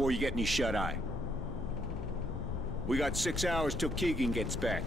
before you get any shut-eye. We got six hours till Keegan gets back.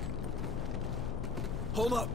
Hold up.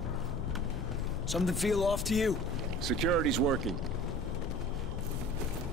Something feel off to you? Security's working.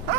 Get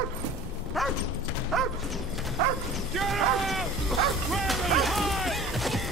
out! Riley, hide!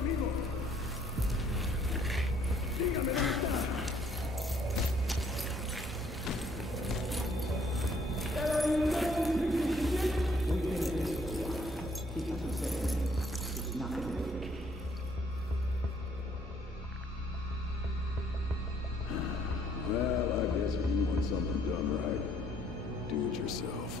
Well, I guess if you want something done right, do it yourself.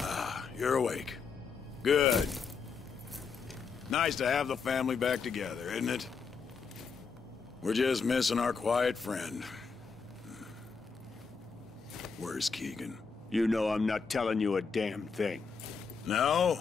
Ah, you're awake. Good. Nice to have the family back together, isn't it? We're just missing our quiet friend. Where's Keegan? You know I'm not telling you a damn thing. No?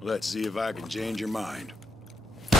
Let's see if I can change your mind. No!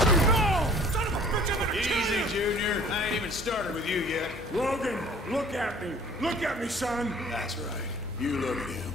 Son of a bitch, I'm gonna kill Easy, you! Junior. I ain't even started with you yet. Logan, look at me. Look at me, son. That's right. You look at him.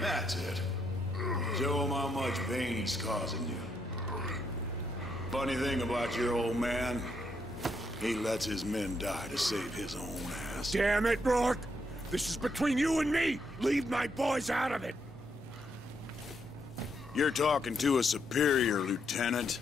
That's it. Show him how much pain he's causing you. Funny thing about your old man, he lets his men die to save his own ass. Damn it, Rourke! This is between you and me! Leave my boys out of it! You're talking to a superior, Lieutenant.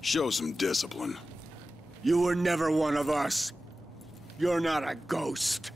Show some discipline. You were never one of us. You're not a ghost.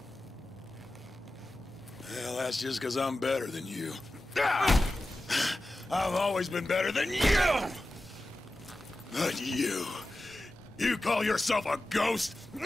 Well, that's just because I'm better than you. I've always been better than you! But you... You call yourself a ghost?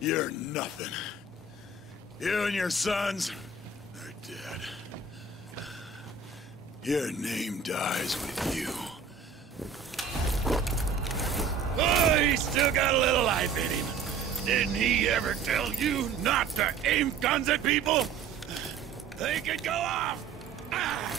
You're nothing. You and your sons are dead. Your name dies with you. Oh, he's still got a little life in him. Didn't he ever tell you not to aim guns at people? They could go off. Ah.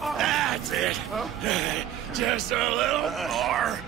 That's it. Just a little more.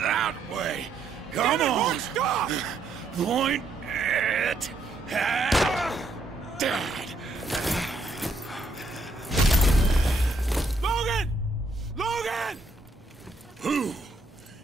That way. Come Damn it, on. Stop! Point it at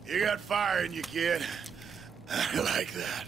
You got fire in you, kid. I like that.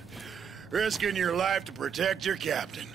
Risking your life to protect your captain.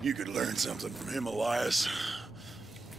You could learn something from him, Elias.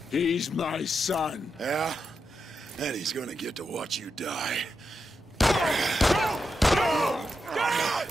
He's my son. Yeah? And he's gonna get to watch you die. No! No! God!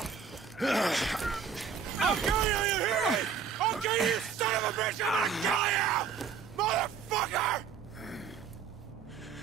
I'll kill you, you hear me? I'll kill you, you son of a bitch! I'm gonna kill you! Motherfucker!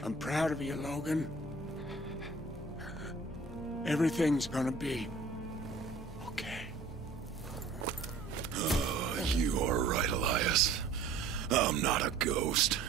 I'm proud of you, Logan. Everything's gonna be okay. You are right, Elias. I'm not a ghost.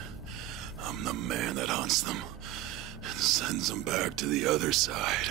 I'm the man that hunts them and sends them back to the other side.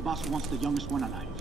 Boss wants the youngest one alive.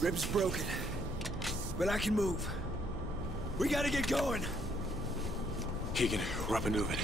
Ribs broken. But I can move. We gotta get going. Keegan, we're up and moving.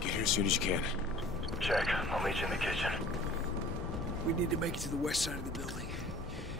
Get here as soon as you can. Check. I'll meet you in the kitchen. We need to make it to the west side of the building.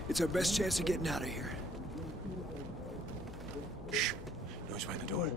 It's our best chance of getting out of here. Shh. Noise behind the door.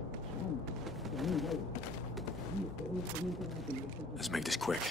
Let's make this quick.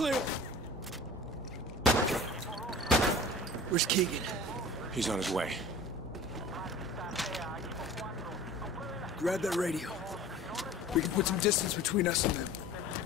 Clear. Where's Keegan? He's on his way. Grab that radio. We can put some distance between us and them.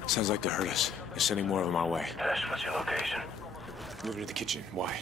Sounds like they heard us. They're sending more of them our way. Ash, what's your location? Moving to the kitchen. Why?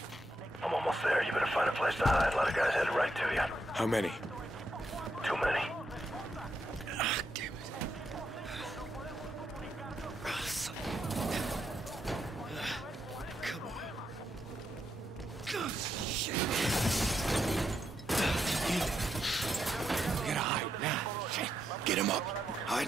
I'm almost there. You better find a place to hide. A lot of guys headed right to you. How many? Too many.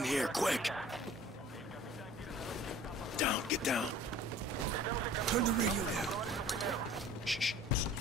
In here, quick. Down, get down. Turn the radio down.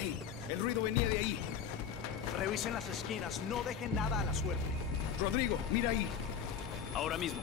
Ey, el ruido venía de ahí. Revisen las esquinas, no dejen nada a la suerte. Rodrigo, mira ahí. Ahora mismo.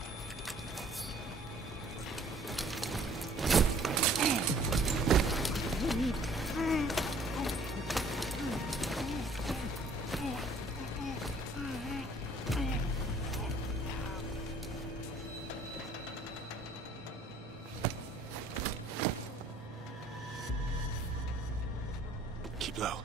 Keep low.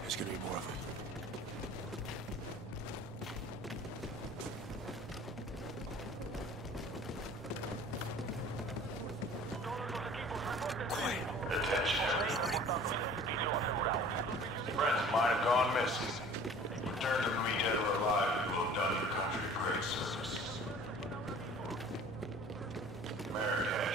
There's gonna be more of them.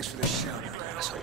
Thanks for the shout, you asshole.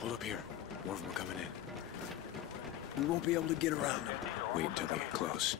Hold up here. More of them are coming in. We won't be able to get around them. Wait until they get close.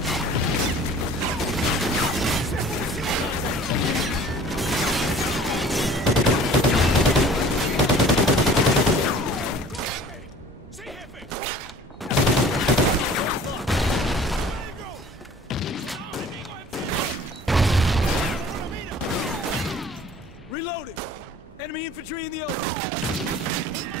Enemy infantry in the open!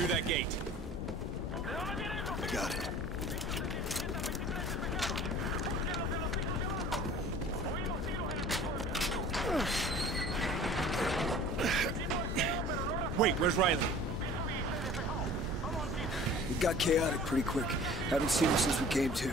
Through that gate. I got it. Wait, where's Riley? It got chaotic pretty quick. Haven't seen him since we came to.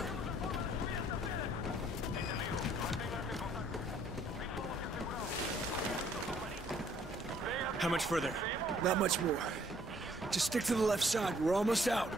How much further? Not much more. Just stick to the left side. We're almost out.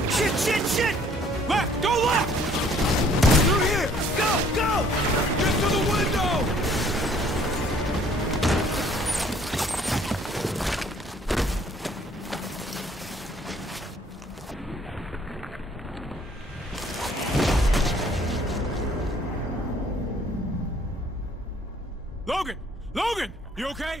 You okay?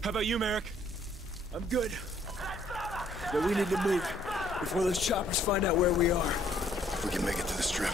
How about you, Merrick? I'm good. But we need to move before those choppers find out where we are. If we can make it to the strip,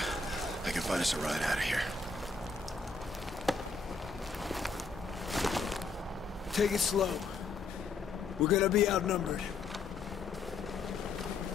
I can find us a ride out of here. Take it slow. We're gonna be outnumbered.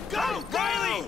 Go! Riley!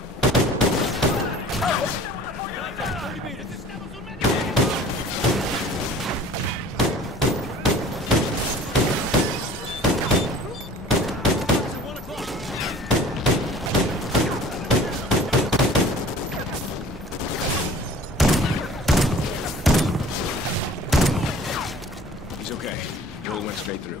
Okay. Went straight through.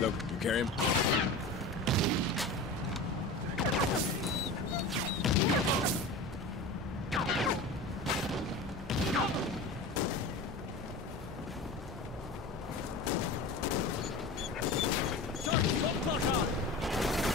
Look, you carry him?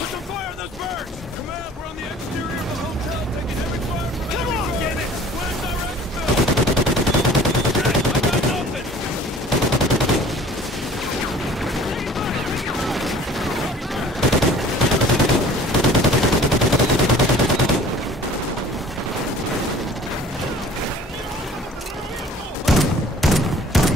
Put some fire on those birds! Command, we're on the exterior of the hotel, taking heavy fire from Come on, damn it! Where's our exfil? Shit, I got nothing!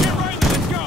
Get Riley, let's go!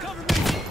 Cover me!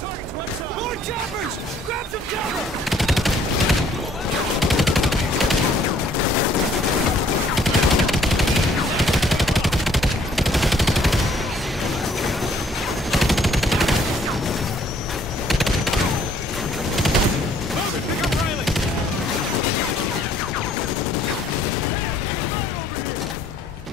Target's choppers! Grab some cover!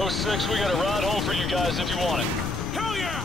Go 6, we got a ride home for you guys if you want it. Hell yeah!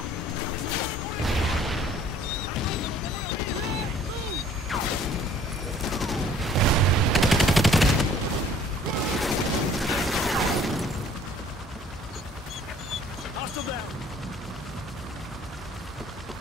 Hostile down.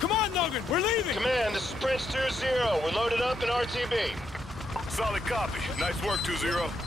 Come on, Logan, we're leaving! Command, this is Prince 2-0. We're loaded up in RTB. Solid copy. Nice work, 2-0.